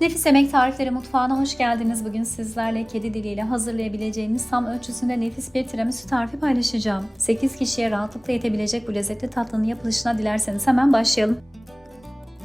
Nefis Yemek Tarifleri Mutfağı'na hoş geldiniz. Bugün sizlerle kedi diliyle hazırlayabileceğiniz tam ölçüsünde nefis bir tiramisu tarifi paylaşacağım. 8 kişiye rahatlıkla yetebilecek bu lezzetli tatlının yapılışına dilerseniz hemen başlayalım.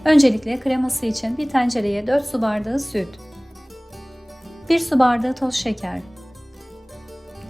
Öncelikle kreması için bir tencereye 4 su bardağı süt, 1 su bardağı toz şeker,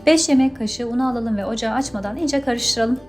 5 yemek kaşığı unu alalım ve ocağı açmadan iyice karıştıralım.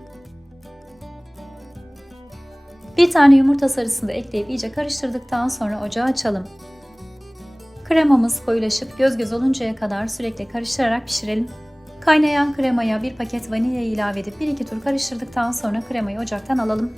Bir tane yumurta sarısını da ekleyip iyice karıştırdıktan sonra ocağı açalım. Kremamız koyulaşıp göz göz oluncaya kadar sürekli karıştırarak pişirelim. Kaynayan kremaya bir paket vanilya ilave edip 1-2 tur karıştırdıktan sonra kremayı ocaktan alalım.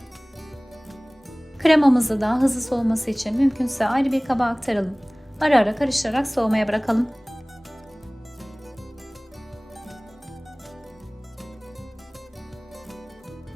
Kremamızı daha hızlı soğuması için mümkünse ayrı bir kaba aktaralım. Ara ara karıştırarak soğumaya bırakalım.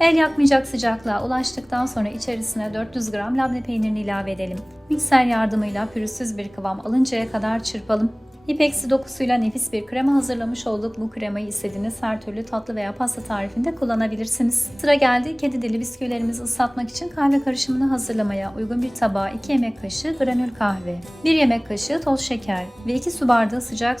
El yakmayacak sıcaklığa ulaştıktan sonra içerisine 400 gram labne peynirini ilave edelim. Mikser yardımıyla pürüzsüz bir kıvam alıncaya kadar çırpalım. İpeksi dokusuyla nefis bir krema hazırlamış olduk. Bu kremayı istediğiniz her türlü tatlı veya pasta tarifinde kullanabilirsiniz. Sıra geldi kedi dili bisküvilerimizi ıslatmak için kahve karışımını hazırlamaya uygun bir tabağa 2 yemek kaşığı granül kahve, 1 yemek kaşığı toz şeker ve 2 su bardağı sıcak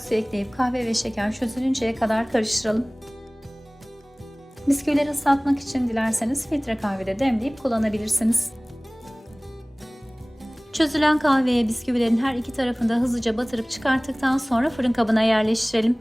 su ekleyip kahve ve şeker çözülünceye kadar karıştıralım. Bisküvileri ıslatmak için dilerseniz filtre kahvede demleyip kullanabilirsiniz. Çözülen kahveye bisküvilerin her iki tarafında hızlıca batırıp çıkarttıktan sonra fırın kabına yerleştirelim.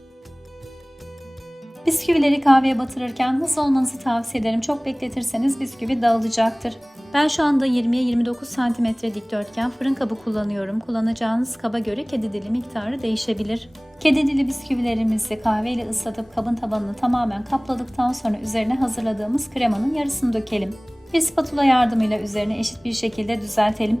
Bisküvileri kahveye batırırken hızlı olmanızı tavsiye ederim. Çok bekletirseniz bisküvi dağılacaktır. Ben şu anda 20'ye 29 cm dikdörtgen fırın kabı kullanıyorum. Kullanacağınız kaba göre kedi dili miktarı değişebilir. Kedi dili bisküvilerimizi kahveyle ıslatıp kabın tabanını tamamen kapladıktan sonra üzerine hazırladığımız kremanın yarısını dökelim. Bir spatula yardımıyla üzerine eşit bir şekilde düzeltelim.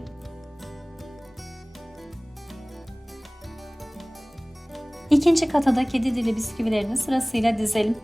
İkinci kata da kedi dili bisküvilerini sırasıyla dizelim.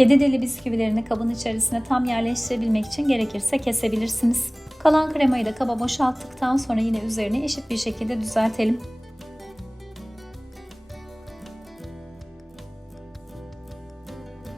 Kedi dili bisküvilerini kabın içerisine tam yerleştirebilmek için gerekirse kesebilirsiniz. Kalan kremayı da kaba boşalttıktan sonra yine üzerine eşit bir şekilde düzeltelim.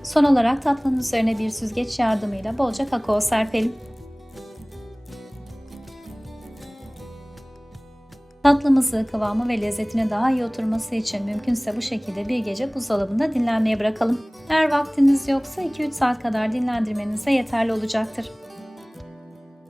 Son olarak tatlının üzerine bir süzgeç yardımıyla bolca kakao serpelim. Tatlımızı kıvamı ve lezzetine daha iyi oturması için mümkünse bu şekilde bir gece buzdolabında dinlenmeye bırakalım. Eğer vaktiniz yoksa 2-3 saat kadar dinlendirmenize yeterli olacaktır.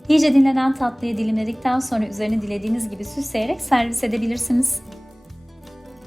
İyice dinlenen tatlıyı dilimledikten sonra üzerine dilediğiniz gibi süsleyerek servis edebilirsiniz.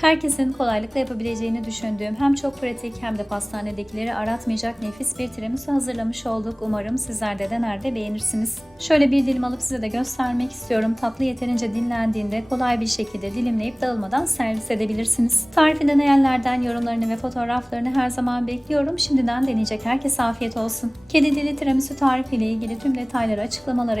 Herkesin kolaylıkla yapabileceğini düşündüğüm hem çok pratik hem de pastanedekileri aratmayacak nefis bir tiramisu hazırlamış olduk. Umarım sizler de dener de beğenirsiniz. Şöyle bir dilim alıp size de göstermek istiyorum. Tatlı yeterince dinlendiğinde kolay bir şekilde dilimleyip dağılmadan servis edebilirsiniz. Tarifi deneyenlerden yorumlarını ve fotoğraflarını her zaman bekliyorum. Şimdiden deneyecek herkese afiyet olsun. Kedi dili tiramisu tarifiyle ilgili tüm detayları açıklamalara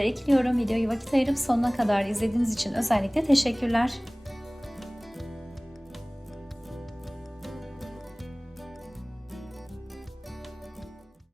ekliyorum. Videoyu vakit ayırıp sonuna kadar izlediğiniz için özellikle teşekkürler.